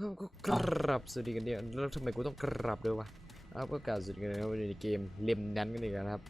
ก็กรับสวัสดีกันเนี่ยแล้วทำไมกูต้องกรับด้วยวะเอาก็กราบสวัสดีกันนะครับในเกมเลมนั้นกันอีกแล้วนะครับ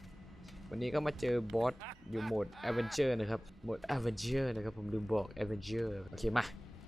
วันนี้ก็มาเจอบอสอยู่โหมด a d v e n t u r e นะครับโหมด a d v e n t u r e นะครับผมลืมบอก a d v e n t u r e โอเคมา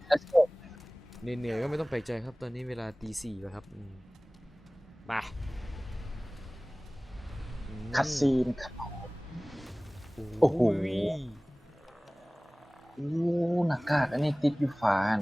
Let's go เหนื่อยๆก็ไม่ต้องแปลกใจครับตอนนี้เวลาตีสี่แล้วครับอืมไปอืมคัดซีนครับโอ้โหยอู้หน้ากากอันนี้ติดอยู่ฝาอัน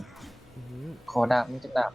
อื้อหือขอดาบมันจะดาบ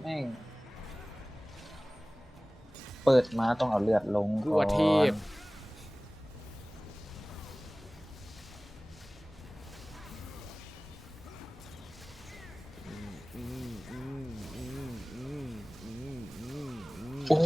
แม่ง เปิดมาต้องเอาเลือดลงกูก่อว่าเทพนอืมอืมอืมอืมอืมอืมอืมโอ้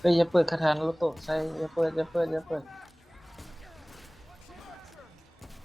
เฮ้ยอย่าเปิดคาถานโลโตะใช่อย่าเปิดอย่าเปิดอย่าเปิด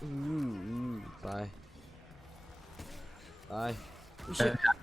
อืมอืมตายตายอุ๊ย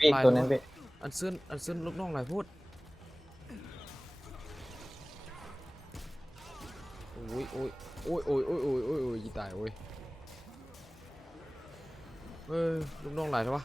เอเชี่อยหาเบรกตัวนั้นเบรกอันเซินอันเซินลูกน้องหลายพูดโอ้ยโอ้ยโอ้ยโอ้ยโอ้ยโอ้ยโอ้ยโอ้ยยีตายโอ้ยเอ้ยลูกน้องหลายใช่ปะ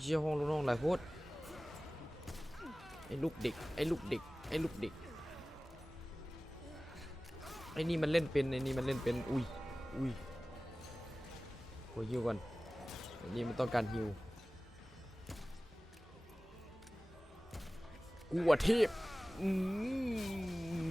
เชี่ยห้องลูกน้องหลายพูดไอ้ลูกเด็กไอ้ลูกเด็กไอ้ลูกเด็กไอ้นี่มันเล่นเป็นไอ้นี่มันเล่นเป็นอุ้ยอุ้ย โอ้ยฮิวก่อนอนี่มันต้องการฮิวกูว่าเทพอืม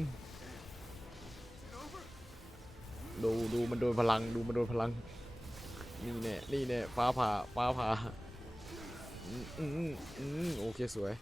ดูดูมันโดนพลังดูมันโดนพลัง นี่แน่นี่แน่ฟ้าผ่าฟ้าผ่าอืมอืมโอเคสวย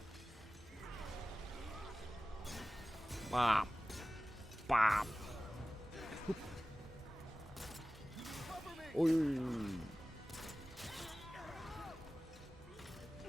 ปาบปาบ อ้ย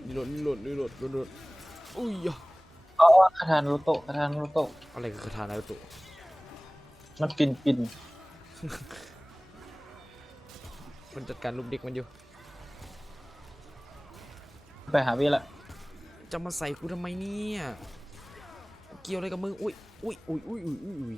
นี่หลดนี่หลดนี่หลดนี่หลดอุ้ยยะอ๋อคาถานโลโตะคาถานโลโตะอะไรคือคาถานารุโตะมันปินปินมันจัดการลูกเด็กมันอยู่ไปหาพี่ละจะมาใส่กูทำไมเนี่ยเกี่ยวอะไรกับมึงอุ้ยอุ้ยอุ้ยอุ้ยอุ้ยอุ้ยอุ้ย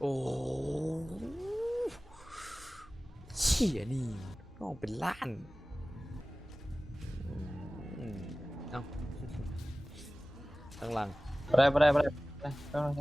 โอ้ เชี่ยนี่น้องเป็นล้านเอ้าข้างหลังไปได้ไปได้ไปได้ไปได้ไป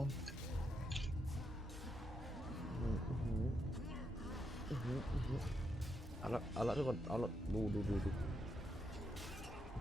เอาละเอาละทุกคนเอาละดูดูดูดู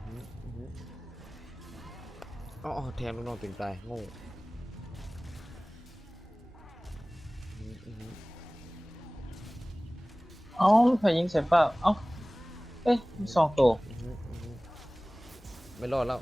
อื้อหืออื้อหืออ๋อแทงลูกน้องตัวเองตายโง่ อื้อหืออื้อหือเอ้าพยิงเสร็จเปล่าเอ้าเอ้ยมีสองตัวอื้อหืออื้อหือไม่รอดแล้ว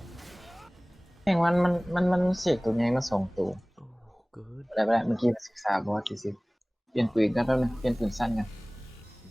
แห่งมันมันมันมันเสียกตัวใหญ่มาสองตัวโอ้เกินอะไรไปได้เมื่อกี้ไปศึกษาบอสกี่สิเปลี่ยนปืนกันแป๊บนึงเปลี่ยนปืนสั้นกัน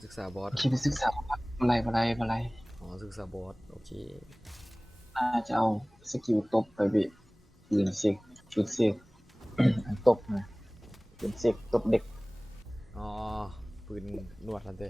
ศึกษาบอสเมื่อกี้ไปศึกษาบอสอะไรอะไรอะไรอ๋อศึกษาบอสโอเคน่าจะเอาสกิลตบไปบิปืนเสกปืนเสก อันตบนะปืนเสกตบเด็กอ๋อ ปืนนวดทันเต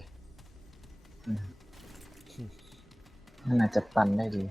นั่นน่าจะปันได้ดี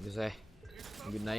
อยู่ไสอยู่ไหน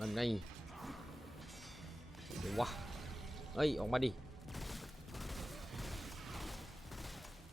นั่นไงเดี๋ยววะเฮ้ย ออกมาดิ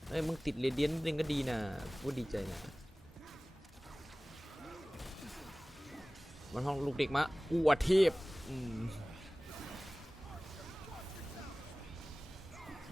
เฮ้ย มึงติดเรเดียนนิดนึงก็ดีนะกูดีใจนะมันห้องลูกเด็กมะกูว่าเทพอืม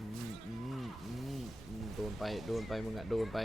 อืมอืมอืมอืมโดนไป โดนไปมึงอะโดนไป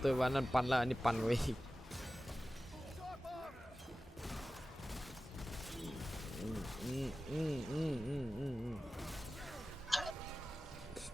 เตยวันนั้นปันแล้วอันนี้ปันไว้อีก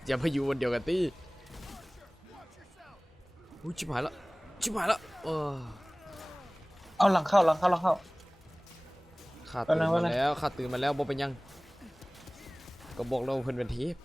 อย่าไปอยู่วันเดียวกันตีอุ้ยชิบหายละชิบหายละเออเอาหลังเข้าหลังเข้าหลังเข้าข้าตื่นมาแล้วข้าตื่นมาแล้วบ่เป็นยัง ก็บอกเราเพิ่นเป็นทพ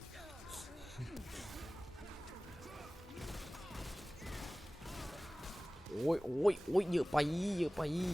โอ้ยโอ้ยโอ้ยเยอะไปเยอะไปดี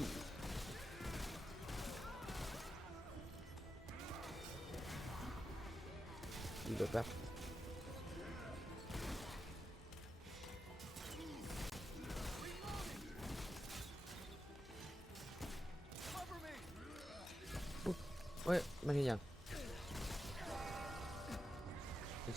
เดี๋ยวแป๊บเฮ้ย มันเห็นยัง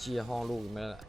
เชียห้องลูกอยู่ไหมล่ะ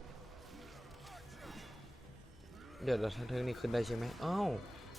เดี๋ยวเราทางเทิงนี่ขึ้นได้ใช่ไหมอ้าว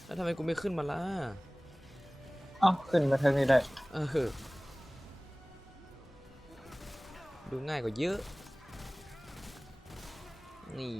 แล้วทำไมกูไม่ขึ้นมาล่ะเอ้าขึ้นมาเทิงนี่ได้ เออดูง่ายกว่าเยอะ นี่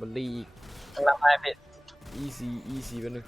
บอลลีกกำลังไปพี่ easy easy ไปหนึ่ง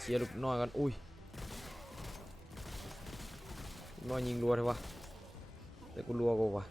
เคลียร์ลูกน้อยกันอุ้ยลูกน้อยยิงรัวเลยวะแต่กูรัวกว่าวะ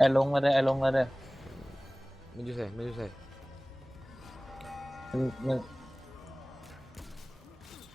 ไอ้ลงมาได้ไอ้ลงมาได้มันอยู่ใส่มันอยู่ใส่มันมัน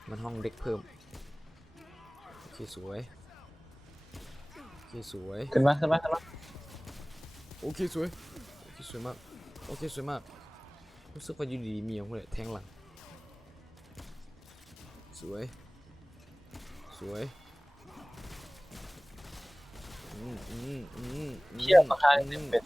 มันห้องเด็กเพิ่มโอเคสวยโอเคสวยขึ้นมาขึ้นมาขึ้นมาโอเคสวยโอเคสวยมากโอเคสวยมากรู้สึกว่าอยู่ดีๆมีอย่างเลยแทงหลังสวย สวยอืมอืมอืมอืม เชี่ยประคายเต็มเป็ด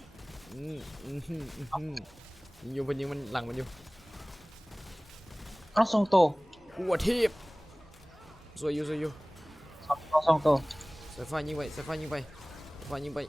อืมอืมอืมยิงอยู่มันยิงมันหลังมันอยู่เอ้าทรงโตกูว่าเทพสวยอยู่สวยอยู่สองเอาทรงโตสายฟ้ายิงไปสายฟ้ายิงไปสายฟ้ายิงไป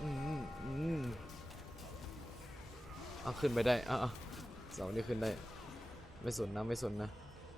อืมอืมเอาขึ้นไปได้อะเสานี่ขึ้นได้ ไม่สนนะไม่สนนะ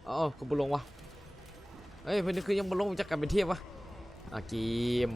เอ้ากูบลงวะเฮ้ยเพื่อนคือยังบลงจะกลับเป็นเทียบวะอะเกม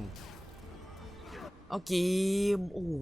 เอาเกมโอ้โห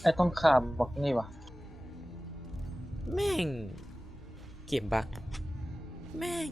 ไอ้ต้องขาบบอกนี่วะแม่ง เกมบัก แม่ง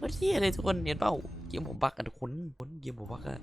วันที่อะไรทุกคนเห็นเปล่าเกมผมบักอะทุกคนคนเกมผมบักอะ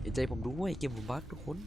เห็นใจผมด้วยเกมผมบักทุกคน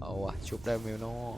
เอาอะชุบได้ไหมเนาะ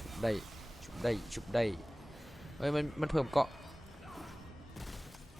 ชุบได้ ได้ชุบได้เฮ้ยมันมันเพิ่มเกาะ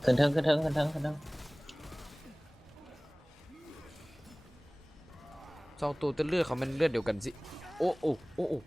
ขึ้นเทิงขึ้นเทิงขึ้นเทิงขึ้นเทิงสองตัวแต่เลือดเขามันเลือดเดียวกันสิโอ้โอ้โอ้โอ้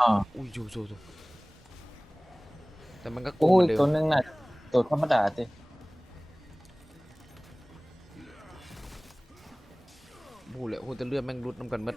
อ่าอุ้ยโยโซโซแต่มันก็โกงโอ้เหมืยอนเดิมตัวหนึงน่ะตัวธรรมดาสิพูดเลยโอ้แต่เลือดแม่งรุดน้ำกันหมัด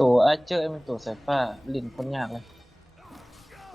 ตัวไอ้เจอไอ้มันตัวสายฟ้าลิ้นคนยากเลย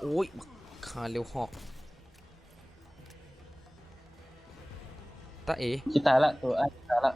โอ้ยขาเร็วหอกตาเอจิตายละตัวไอ้ตายละ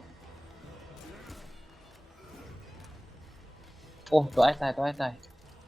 โอ้ตัวไอ้ตายตัวไอ้ตาย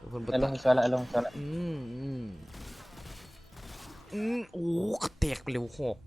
เพิ่นบ่ไอ้ลตางช่วยละไอ้ลงช่วยละอืมอืมอืมโอ้กระแตกเร็วหอก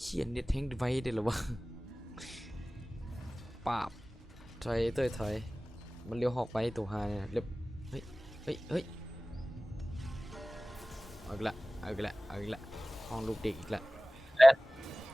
เขียนเน็ตแทงไว้ได้เหรอวะปาบถอยเต้ยถอย มันเร็วหอกไปตัวหาเนี่ยนะเรียบเฮ้ยเฮ้ยเฮ้ยเอาอีกละเอาอีกละเอาอีกละห้องลูกเด็กอีกละ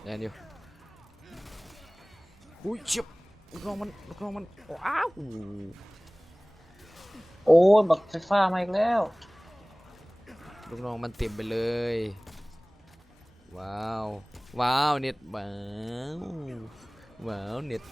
แอนอยู่อุ้ยเฉียบลูกน้องมันลูกน้องมันว้าวโอ้ยบักไฟฟ้ามาอีกแล้วลูกน้องมันเต็มไปเลย ว้าว ว้าวเน็ตว้าวว้าวเน็ต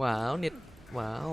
ว้าวเน็ต ว้าว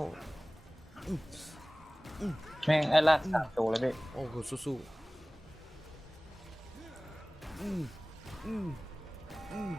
แม่งไอ้ลากสามตัวเลยพี่โอ้โหสู้ๆอืมอืมอืม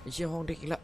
ไอเชี่ยห้องเด็กอีกและ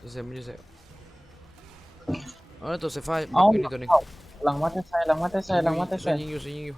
ตัวเซมไม่ใช่เออตัวเซฟไฟเอ้าอยู่นี่ตัวหนึงหลังวัดได้ใส่หลังวัดได้ใส่หลังวัดได้ใส่ยิงอยู่ยิงอยู่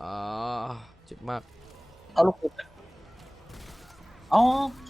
อ่าเจ็บมากเอาลูกขุดอ๋อโ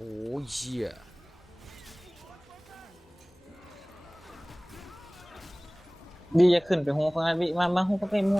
อ้ยเชี่ยบีจะขึ้นไปหูฟังบีมามาหูฟังบีหู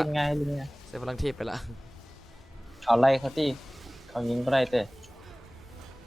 ลิงไงลิงไงใส่พลังเทพไปละเขาไล่เขาที่เขายิงไปได้แต่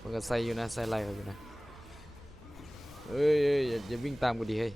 มันก็ใส่อยู่นะใส่ไล่เขาอยู่นะเอ้ยเอ้ยอย่าอย่าวิ่งตามกูดิเฮ้ย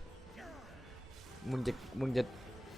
มึงจะมึงจะ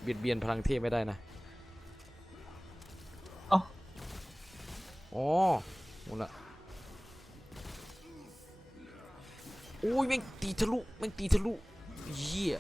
เบียดเบียนพลังเทพไม่ได้นะอ๋อหมดละ โอ้ยแม่งตีทะลุแม่งตีทะลุเหี้ย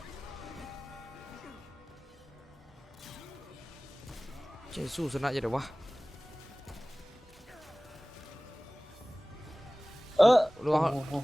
ใช่สู้ชนะยังไงวะเออรัว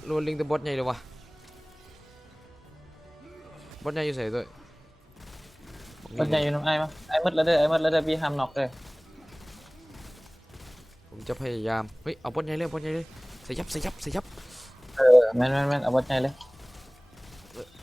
รัวลิงแต่บอสใหญ่เลยวะบอสใหญ่อยู่ใส่ด้วยมันใหญ่อยู่น้ำไอ้มาไอ้มืดแล้วเด้อไอ้มืดแล้วเด้อบีห้ามน็อกเลยผมจะพยายามเฮ้ยเอาบอลใหญ่เลยบอลใหญ่เลยสยับสยับสยับ เออแม่นแม่นแม่นเอาบอลใจเลย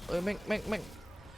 เอ้ยแม่งแม่งแม่ง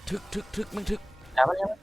ทึกทึกทึกแม่งทึกอย่ามันอย่ามัน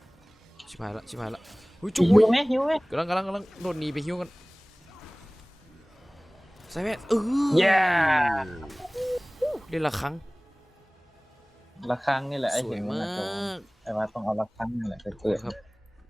ชิบหายละชิบหายละหุ้ยหิจุ้วยไหมหิวไหมกำลังกำลังกำลังโดนหนีไปฮิวกันใส่แม่เออเย้เล่นละครั้งละครั้งนี่แหละไอ้สวเห็ยนมันมานะตัวกแต่ว่าต้องเอาละครั้งนี่แหละไปเปิดครับ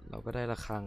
เราก็ได้ละครัง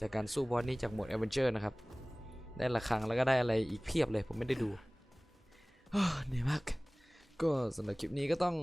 จากการสู้บอสนี้จากโหมด a อเวนเจอร์นะครับ ได้ละครังแล้วก็ได้อะไรอีกเพียบเลยผมไม่ได้ดูอ้าว เหนื่อยมาก ก็สำหรับคลิปนี้ก็ต้อง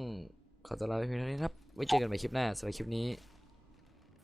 ขอตัวลาไปเพียงเท่านี้นะครับ ไว้เจอกันใหม่คลิปหน้าสำหรับคลิปนี้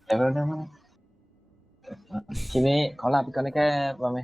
เดี๋ยวเดี๋ยวเดี๋ยวทีนี้ขอลาไปก่อนนะแค่ว่าไหม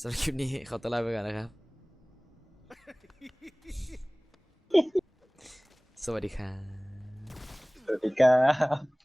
สำหรับคลิปนี้ขอตัวลาไปก่อนนะครับ สวัสดีครับสวัสดีครับ